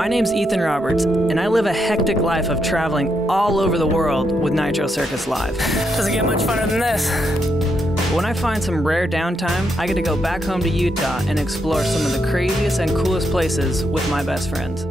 My name's Ethen Roberts, and I live a hectic life of traveling all over the world with Nitro Circus Live. Doesn't get much funner than this. When I find some rare downtime, I get to go back home to Utah and explore some of the craziest and coolest places with my best friends.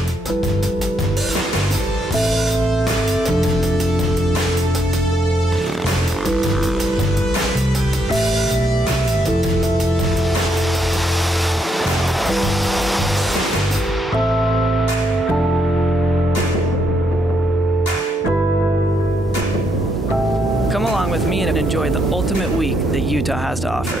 Come along with me and enjoy the ultimate week that Utah has to offer.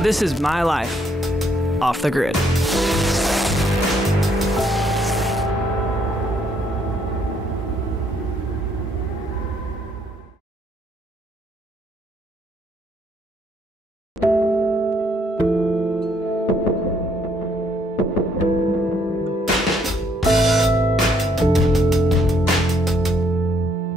This is my life off the grid.